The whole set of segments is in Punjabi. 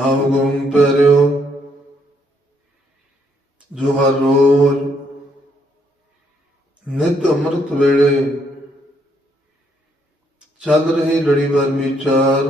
ਆਵ ਗੁਣ ਪਿਆਰਿਓ ਜੋ ਹਰ ਰੋਜ਼ ਨਿਤ ਅੰਮ੍ਰਿਤ ਵੇਲੇ ਚੱਲ ਰਹੀ ਲੜੀਵਾਰ ਵਿਚਾਰ,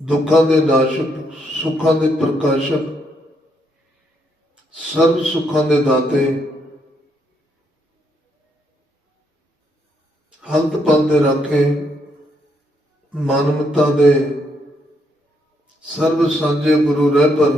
ਦੁੱਖਾਂ ਦੇ ਨਾਸ਼ਕ, ਸੁੱਖਾਂ ਦੇ ਪ੍ਰਕਾਸ਼ਕ ਸਰਬ ਸੁੱਖਾਂ ਦੇ ਦਾਤੇ, ਹਲਤ ਪਲ ਦੇ ਰੱਖੇ ਮਾਨਵਤਾ ਦੇ ਸਰਬ ਸਾਂਝੇ ਗੁਰੂ ਰਹਿਬਰ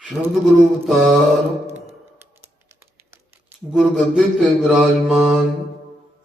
ਸ਼ਬਦ ਗੁਰੂ ਅਵਤਾਰ ਗੁਰਗੱਦੀ ਤੇ ਵਿਰਾਜਮਾਨ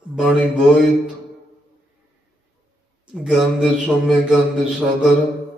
ਬਾਣੀ ਬੋਇਤ, ਗਿਆਨ ਸੋਮੇ ਗਿਆਨ ਸਾਗਰ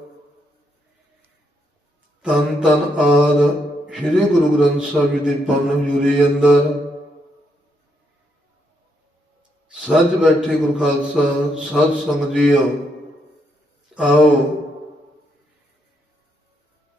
ਤਨ ਤਨ ਆਦ ਸ੍ਰੀ ਗੁਰੂ ਗ੍ਰੰਥ ਸਾਹਿਬ ਜੀ ਦੀ ਪਵਨ ਹਜ਼ੂਰੀ ਅੰਦਰ। ਸੱਜ ਬੈਠੇ ਗੁਰੂ ਖਾਲਸਾ ਸਾਧ ਸੰਗਤ ਜੀਓ ਆਓ।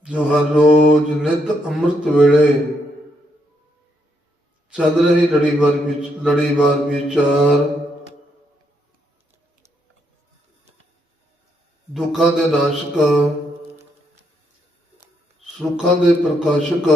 ਜੋ ਹਰ ਰੋਜ਼ ਨਿਤ ਅੰਮ੍ਰਿਤ ਵੇਲੇ ਚੱਲ ਰਹੀ ਲੜੀਵਾਰ ਵਿੱਚ ਲੜੀਵਾਰ ਵਿਚਾਰ, ਦੁੱਖਾਂ ਦੇ ਨਾਸ਼ਕ ਸੁੱਖਾਂ ਦੇ ਪ੍ਰਕਾਸ਼ਕ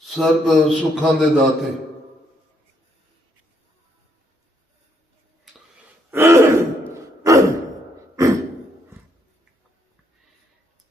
ਸਰਬ ਸੁੱਖਾਂ ਦੇ ਦਾਤੇ।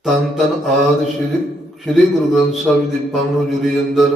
ਤਨ ਤਨ ਆਦ ਸ਼੍ਰੀ ਸ਼੍ਰੀ ਗੁਰੂ ਗ੍ਰੰਥ ਸਾਹਿਬ ਜੀ ਦੀ ਪਾਵਨ ਹਜ਼ੂਰੀ ਅੰਦਰ।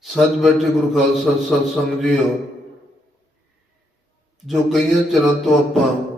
ਸੱਜ ਬੈਠੇ ਗੁਰੂ ਖਾਲਸਾ ਸਤਸੰਗ ਜੀਓ। ਜੋ ਕਈਆਂ ਚਰਾਂ ਤੋਂ ਆਪਾਂ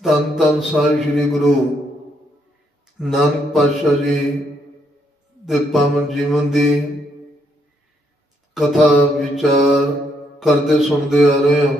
ਤਨ ਤਨ ਸਾਹਿਬ ਸ਼੍ਰੀ ਗੁਰੂ ਨਾਨਕ ਪਾਤਸ਼ਾਹ ਜੀ ਦੇ ਪਾਵਨ ਜੀਵਨ ਦੀ ਕਥਾ ਵਿਚਾਰ ਕਰਦੇ ਸੁਣਦੇ ਆ ਰਹੇ ਹਾਂ।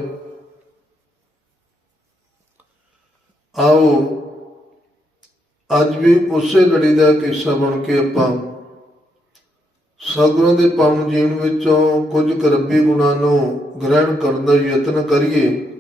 ਆਓ, ਅੱਜ ਵੀ ਉਸੇ ਲੜੀ ਦਾ ਕਿੱਸਾ ਬਣ ਕੇ ਆਪਾਂ ਸਤਿਗੁਰਾਂ ਦੇ ਪਾਵਨ ਜੀਵਨ ਵਿੱਚੋਂ ਕੁਝ ਕਰੱਬੀ ਗੁਣਾਂ ਨੂੰ ਗ੍ਰਹਿਣ ਕਰਨ ਦਾ ਯਤਨ ਕਰੀਏ।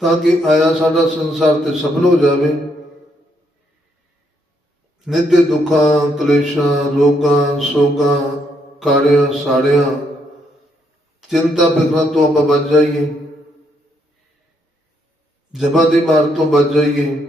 ਤਾਂ ਕਿ ਆਇਆ ਸਾਡਾ ਸੰਸਾਰ ਤੇ ਸਫਲ ਹੋ ਜਾਵੇ। ਨਿੱਤ ਦੁੱਖਾਂ, ਕਲੇਸ਼ਾਂ, ਰੋਗਾਂ, ਸੋਗਾਂ ਕਾੜਿਆਂ ਸਾੜਿਆਂ ਚਿੰਤਾ ਫਿਕਰਾਂ ਤੋਂ ਆਪਾਂ ਬਚ ਜਾਈਏ। ਜਬਾ ਦੀ ਮਾਰ ਤੋਂ ਬਚ ਜਾਈਏ।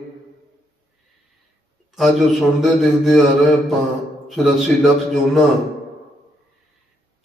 ਅੱਜ ਉਹ ਸੁਣਦੇ ਦੇਖਦੇ ਆ ਰਹੇ ਆਪਾਂ 84 ਲੱਖ ਜੋਨਾ।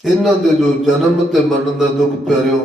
ਇਹਨਾਂ ਦੇ ਜੋ ਜਨਮ ਤੇ ਮਰਨ ਦਾ ਦੁੱਖ ਪਿਆਰਿਓ,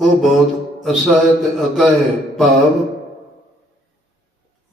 ਉਹ ਬਹੁਤ ਅਸਹਾय ਤੇ ਅਕਾ ਹੈ ਭਾਵ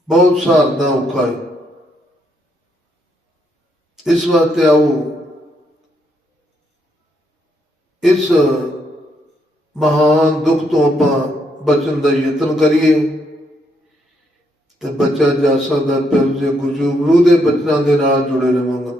ਬਹੁਤ ਸਾਰਦਾ ਔਖਾ ਹੈ। ਇਸ ਵਾਸਤੇ ਆਓ ਇਸ ਮਹਾਨ ਦੁੱਖ ਤੋਂ ਆਪਾਂ ਬਚਣ ਦਾ ਯਤਨ ਕਰੀਏ ਤੇ ਬੱਚਾ ਜਾ ਸਕਦਾ ਪਰ ਜੇ ਗੁਰੂ ਗੁਰੂ ਦੇ ਬਚਨਾਂ ਦੇ ਨਾਲ ਜੁੜੇ ਰਹਾਂਗਾ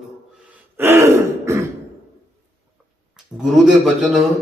ਗੁਰੂ ਦੇ ਬਚਨ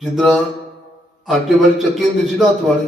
ਜਿੱਦਾਂ ਆਟੇ ਵਾਲੀ ਚੱਕੀ ਹੁੰਦੀ ਸੀ ਨਾ ਹੱਥ ਵਾਲੀ।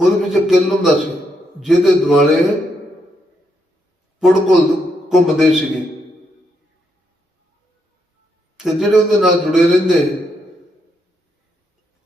ਉਹਦੇ ਵਿੱਚ ਕਿੱਲ ਹੁੰਦਾ ਸੀ, ਜਿਹਦੇ ਦੁਆਲੇ ਪੁੜਕੁਲ ਘੁੰਮਦੇ ਸੀਗੇ। ਤੇ ਜਿਹੜੇ ਉਹਦੇ ਨਾਲ ਜੁੜੇ ਰਹਿੰਦੇ,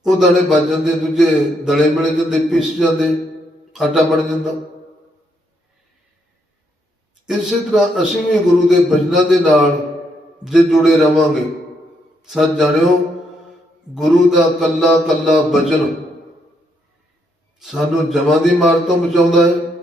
ਉਹ ਦਾਣੇ ਵੱਜ ਜਾਂਦੇ, ਦੂਜੇ ਦਲੇ ਬਣ ਜਾਂਦੇ, ਪਿਸ ਜਾਂਦੇ, ਆਟਾ ਬਣ ਜਾਂਦਾ। ਇਸੇ ਤਰ੍ਹਾਂ ਅਸੀਂ ਵੀ ਗੁਰੂ ਦੇ ਭਜਨਾਂ ਦੇ ਨਾਲ ਜੇ ਜੁੜੇ ਰਵਾਂਗੇ। ਸੱਚ ਜਾਣਿਓ, ਗੁਰੂ ਦਾ ਕੱਲਾ ਕੱਲਾ ਬਚਨ ਸਾਨੂੰ ਜਮਾਂ ਦੀ ਮਾਰ ਤੋਂ ਬਚਾਉਂਦਾ ਹੈ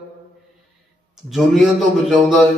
ਜੁਨੀਆਂ ਤੋਂ ਬਚਾਉਂਦਾ ਹੈ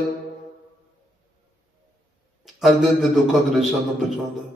ਅਰਦੇ ਦੇ ਦੁੱਖਾਂ ਕਲੇਸ਼ਾਂ ਤੋਂ ਬਚਾਉਂਦਾ ਹੈ।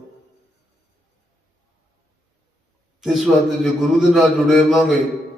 ਇਸ ਵਾਸਤੇ ਜੇ ਗੁਰੂ ਦੇ ਨਾਲ ਜੁੜੇ ਰਵਾਂਗੇ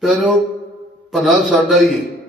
ਫਿਰ ਉਹ ਭਲਾ ਸਾਡਾ ਹੀ ਹੈ।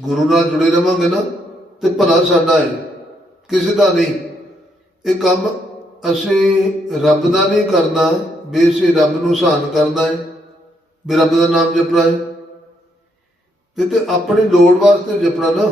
ਗੁਰੂ ਨਾਲ ਜੁੜੇ ਰਵਾਂਗੇ ਨਾ, ਤੇ ਭਲਾ ਸਾਡਾ ਹੈ। ਕਿਸੇ ਦਾ ਨਹੀਂ। ਇਹ ਕੰਮ ਅਸੀਂ ਰੱਬ ਦਾ ਨਹੀਂ ਕਰਨਾ, ਵੀ ਅਸੀਂ ਰੱਬ ਨੂੰ ਸਹਾਨ ਕਰਨਾ ਹੈ, ਵੀ ਰੱਬ ਦਾ ਨਾਮ ਜਪਣਾ ਹੈ। ਤੇ ਤੇ ਆਪਣੀ ਲੋੜ ਵਾਸਤੇ ਜਪਣਾ ਨਾ।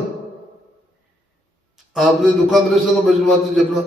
ਆਪਣੇ ਦੁੱਖਾਂ ਕਲੇਸ਼ਾਂ ਤੋਂ ਬਚਣ ਵਾਸਤੇ ਜਪਣਾ।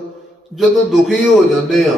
ਜਦੋਂ ਦੁਖੀ ਹੋ ਜਾਂਦੇ ਆ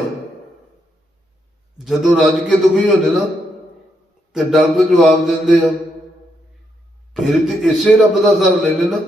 ਜਦੋਂ ਰੱਜ ਕੇ ਦੁਖੀ ਹੁੰਦੇ ਨਾ, ਤੇ ਡਰ ਤੋਂ ਜਵਾਬ ਦਿੰਦੇ ਆ ਫਿਰ ਤੇ ਇਸੇ ਰੱਬ ਦਾ ਸਰ ਲੈ ਲੈਣਾ।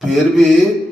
ਫਿਰ ਵੀ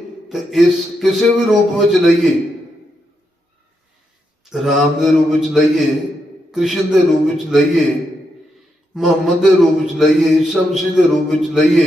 ਇਸ ਕਿਸੇ ਵੀ ਰੂਪ ਵਿੱਚ ਲਈਏ, ਰਾਮ ਦੇ ਰੂਪ ਵਿੱਚ ਲਈਏ, ਕ੍ਰਿਸ਼ਨ ਦੇ ਰੂਪ ਵਿੱਚ ਲਈਏ, ਮੁਹੰਮਦ ਦੇ ਰੂਪ ਵਿੱਚ ਲਈਏ ਈਸਾ ਮਸੀਹ ਦੇ ਰੂਪ ਵਿੱਚ ਲਈਏ,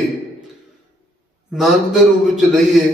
ਨਾਨਕ ਦੇ ਰੂਪ ਵਿੱਚ ਲਈਏ,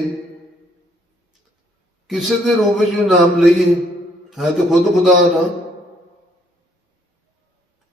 ਕਿਸੇ ਦੇ ਰੂਪ ਵਿੱਚ ਵੀ ਨਾਮ ਲਈਏ, ਹੈ ਤਾਂ ਖੁਦ ਖੁਦਾ ਨਾ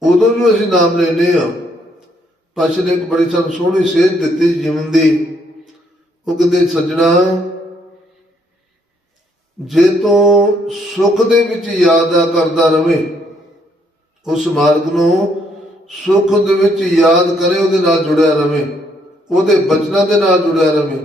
ਉਦੋਂ ਵੀ ਅਸੀਂ ਨਾਮ ਲੈਨੇ ਆ ਪਾਸ਼ਾ ਨੇ ਇੱਕ ਬੜੀ ਸਾਨੂੰ ਸੋਹਣੀ ਸੇਧ ਦਿੱਤੀ ਜੀਵਨ ਦੀ। ਉਹ ਕਹਿੰਦੇ, ਸੱਜਣਾ ਜੇ ਤੂੰ ਸੁੱਖ ਦੇ ਵਿੱਚ ਯਾਦ ਕਰਦਾ ਰਵੇਂ, ਉਸ ਮਾਰਗ ਨੂੰ ਸੁੱਖ ਦੇ ਵਿੱਚ ਯਾਦ ਕਰੇ, ਉਹਦੇ ਨਾਲ ਜੁੜਿਆ ਰਵੇਂ, ਉਹਦੇ ਬਚਨਾਂ ਦੇ ਨਾਲ ਜੁੜਿਆ ਰਵੇਂ,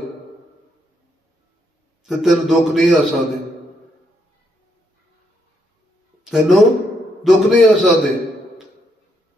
ਤੇ ਤੈਨੂੰ ਦੁੱਖ ਨਹੀਂ ਆ ਸਕਦੇ। ਤੈਨੂੰ ਦੁੱਖ ਨਹੀਂ ਆ ਸਕਦੇ।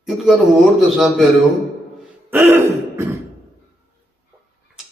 ਇੱਕ ਗੱਲ ਹੋਰ ਦੱਸਾਂ ਪਿਆਰਿਓ,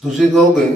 ਤੁਸੀਂ ਕਹੋਗੇ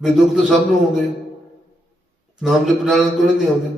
ਵੀ ਦੁੱਖ ਤਾਂ ਸਭ ਨੂੰ ਆਉਂਦੇ ਨਾਮ ਜਪਣ ਵਾਲਿਆਂ ਨੂੰ ਕੋਈ ਨਹੀਂ ਆਉਂਦੇ?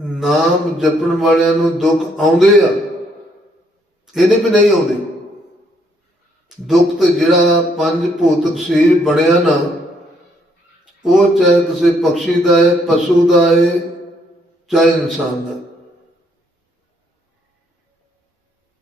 ਨਾਮ ਜਪਣ ਵਾਲਿਆਂ ਨੂੰ ਦੁੱਖ ਆਉਂਦੇ ਆ। ਇਹਨੇ ਵੀ ਨਹੀਂ ਆਉਂਦੇ। ਦੁੱਖ ਤੇ ਜਿਹੜਾ ਪੰਜ ਭੂਤਕ ਸਰੀਰ ਬਣਿਆ ਨਾ, ਉਹ ਚਾਹੇ ਕਿਸੇ ਪੰਛੀ ਦਾ ਹੈ, ਪਸ਼ੂ ਦਾ ਹੈ, ਚਾਹੇ ਇਨਸਾਨ ਦਾ।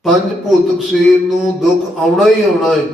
ਪੰਜ ਭੂਤਕ ਸਰੀਰ ਨੂੰ ਦੁੱਖ ਆਉਣਾ ਹੀ ਆਉਣਾ ਹੈ।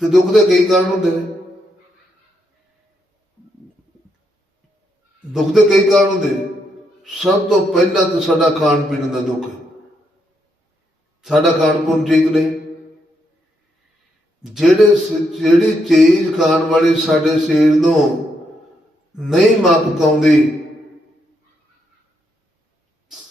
ਤੇ ਦੁੱਖ ਦੇ ਕਈ ਕਾਰਨ ਹੁੰਦੇ ਨੇ। ਦੁੱਖ ਦੇ ਕਈ ਕਾਰਨ ਹੁੰਦੇ ਸਭ ਤੋਂ ਪਹਿਲਾਂ ਤਾਂ ਸਾਡਾ ਖਾਣ ਪੀਣ ਦਾ ਦੁੱਖ ਹੈ। ਸਾਡਾ ਖਾਣ ਪੀਣ ਠੀਕ ਨਹੀਂ। ਜਿਹੜੇ ਜਿਹੜੀ ਚੀਜ਼ ਖਾਣ ਵਾਲੀ ਸਾਡੇ ਸਰੀਰ ਨੂੰ ਨਹੀਂ ਮਾਪ ਪਾਉਂਦੀ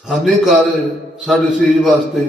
ਹਾਨੀਕਾਰ ਸਾਡੇ ਸਰੀਰ ਵਾਸਤੇ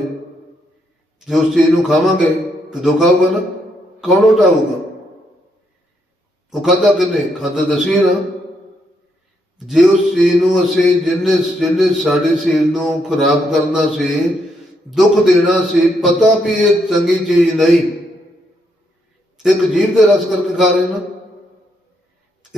ਜੇ ਉਸ ਚੀਜ਼ ਨੂੰ ਖਾਵਾਂਗੇ ਤਾਂ ਦੁੱਖ ਆਊਗਾ ਨਾ। ਕੌਣ ਉਟਾਊਗਾ ਉਹ ਖਾਧਾ ਕਿੰਨੇ? ਖਾਧਾ ਦਸੀ ਨਾ। ਜੇ ਉਸ ਚੀਜ਼ ਨੂੰ ਅਸੀਂ ਜਿੰਨੇ ਜਿੰਨੇ ਸਾਡੇ ਸਰੀਰ ਨੂੰ ਖਰਾਬ ਕਰਨਾ ਸੀ, ਦੁੱਖ ਦੇਣਾ ਸੀ, ਪਤਾ ਵੀ ਇਹ ਚੰਗੀ ਚੀਜ਼ ਨਹੀਂ। ਇੱਕ ਜੀਵ ਦੇ ਰਸ ਕਰਕੇ ਖਾ ਰਹੇ ਨਾ।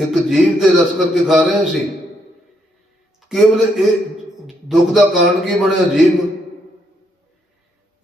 ਇੱਕ ਜੀਵ ਦੇ ਰਸ ਕਰਕੇ ਖਾ ਰਹੇ ਸੀ ਕੇਵਲ ਇਹ ਦੁੱਖ ਦਾ ਕਾਰਨ ਕੀ ਬਣਿਆ ਜੀਵ?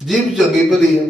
ਜੀਵ ਚੰਗੀ ਭਲੀ ਹੈ।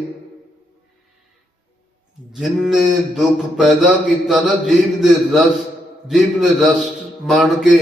ਜਿਨਨੇ ਦੁੱਖ ਪੈਦਾ ਕੀਤਾ ਨਾ ਜੀਵ ਦੇ ਰਸ, ਜੀਵ ਨੇ ਰਸ ਮਾਣ ਕੇ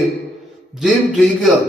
ਜੀਵ ਠੀਕ ਆ,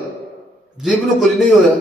ਜੀਵ ਨੂੰ ਕੁਝ ਨਹੀਂ ਹੋਇਆ।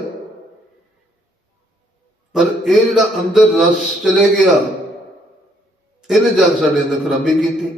ਪਰ ਇਹ ਜਿਹੜਾ ਅੰਦਰ ਰਸ ਚਲੇ ਗਿਆ, ਇਹਨੇ ਜਾ ਸਾਡੇ ਅੰਦਰ ਖਰਾਬੀ ਕੀਤੀ।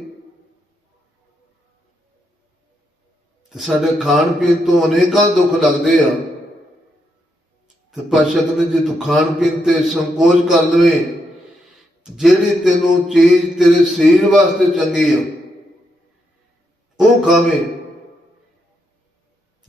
ਤੇ ਸਾਡੇ ਖਾਣ ਪੀਣ ਤੋਂ ਅਨੇਕਾਂ ਦੁੱਖ ਲੱਗਦੇ ਆ। ਤੇ ਪਾਸ਼ਾ ਕਹਿੰਦੇ, ਜੇ ਤੂੰ ਖਾਣ ਪੀਣ ਤੇ ਸੰਕੋਚ ਕਰ ਲਵੇਂ, ਜਿਹੜੀ ਤੈਨੂੰ ਚੀਜ਼ ਤੇਰੇ ਸਰੀਰ ਵਾਸਤੇ ਚੰਗੀ ਆ, ਉਹ ਖਾਵੇਂ।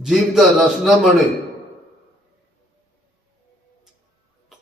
ਜੀਵ ਦਾ ਰਸ ਨਾ ਮਾਣੇ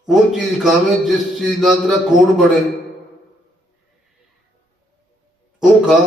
ਉਹ ਚੀਜ਼ ਖਾਵੇ ਜਿਸ ਚੀਜ਼ ਨਾਲ ਤੇਰਾ ਖੂਨ ਬਣੇ। ਉਹ ਖਾ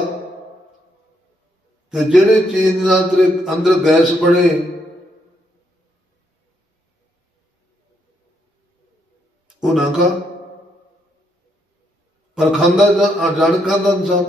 ਤੇ ਜਿਹੜੇ ਚੀਜ਼ ਨਾਲ ਤੇਰੇ ਅੰਦਰ ਗੈਸ ਬਣੇ, ਉਹ ਨਾ ਖਾ। ਪਰ ਖਾਂਦਾ ਜਾਂ ਜਾਣ ਖਾਂਦਾ ਇਨਸਾਨ,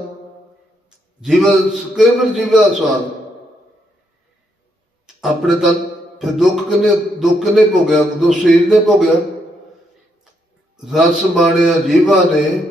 ਜੀਵਨ ਕੇਵਲ ਜੀਵ ਦਾ ਸਵਾਦ। ਆਪਣੇ ਤਾਂ ਫਿਰ ਦੁੱਖ ਕਿਨੇ, ਦੁੱਖ ਕਿੰਨੇ ਭੋਗਿਆ? ਦੁੱਖ ਸਰੀਰ ਨੇ ਭੋਗਿਆ। ਰਸ ਬਾਣਿਆ ਜੀਵਾ ਨੇ,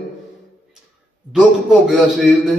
ਦੁੱਖ ਭੋਗਿਆ ਸਰੀਰ ਨੇ।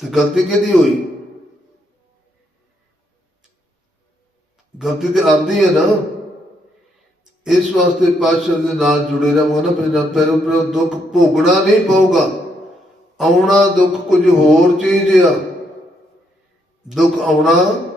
ਤੇ ਗਲਤੀ ਕਿਹਦੀ ਹੋਈ? ਗਲਤੀ ਤੇ ਆਪਦੀ ਹੈ ਨਾ। ਇਸ ਵਾਸਤੇ ਪਾਤਸ਼ਾਹ ਦੇ ਨਾਲ ਜੁੜੇ ਰਹੋ ਨਾ, ਫਿਰ ਪੈਰੋ ਪੈਰੋਂ ਦੁੱਖ ਭੋਗਣਾ ਨਹੀਂ ਪਊਗਾ। ਆਉਣਾ ਦੁੱਖ ਕੁਝ ਹੋਰ ਚੀਜ਼ ਆ। ਦੁੱਖ ਆਉਣਾ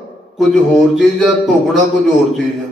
ਕੁਝ ਹੋਰ ਚੀਜ਼ ਆ ਭੋਗਣਾ ਕੁਝ ਹੋਰ ਚੀਜ਼ ਆ?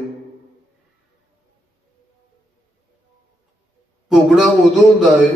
ਭੋਗਣਾ ਉਦੋਂ ਹੁੰਦਾ ਹੈ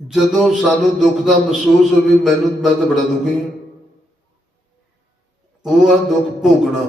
ਜਦੋਂ ਸਾਨੂੰ ਦੁੱਖ ਦਾ ਮਹਿਸੂਸ ਹੋਵੇ, ਮੈਨੂੰ, ਮੈਂ ਤਾਂ ਬੜਾ ਦੁਖੀ ਹਾਂ ਉਹ ਆ ਦੁੱਖ ਭੋਗਣਾ।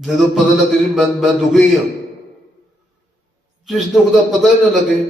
ਜਦੋਂ ਪਤਾ ਲੱਗੇ ਜੀ ਮੈਂ ਮੈਂ ਦੁਖੀ ਹਾਂ ਜਿਸ ਦੁੱਖ ਦਾ ਪਤਾ ਹੀ ਨਾ ਲੱਗੇ,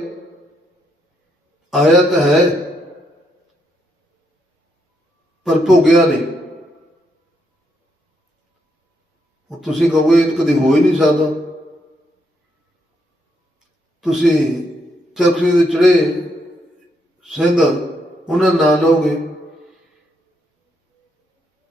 ਆਇਆ ਤਾਂ ਹੈ। ਪਰ ਭੋਗਿਆ ਨਹੀਂ। ਉਹ ਤੁਸੀਂ ਕਹੋਗੇ, ਇਹ ਕਦੇ ਹੋ ਹੀ ਨਹੀਂ ਸਕਦਾ। ਤੁਸੀਂ ਚਰਖੀ ਦੇ ਚੜੇ ਸਿੰਘ, ਉਹਨਾਂ ਨਾਂ ਲਓਗੇ।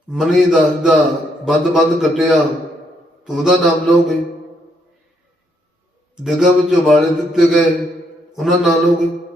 ਮਨੀ ਦਾਸ ਦਾ ਬੰਦ ਬੰਦ ਕੱਟਿਆ ਤਾਂ ਉਹਦਾ ਨਾਮ ਲਓਗੇ। ਦਿਗਾ ਵਿੱਚ ਵਾਲੇ ਦਿੱਤੇ ਗਏ, ਉਹਨਾਂ ਨਾਂ ਲਓਗੇ।